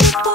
Bye.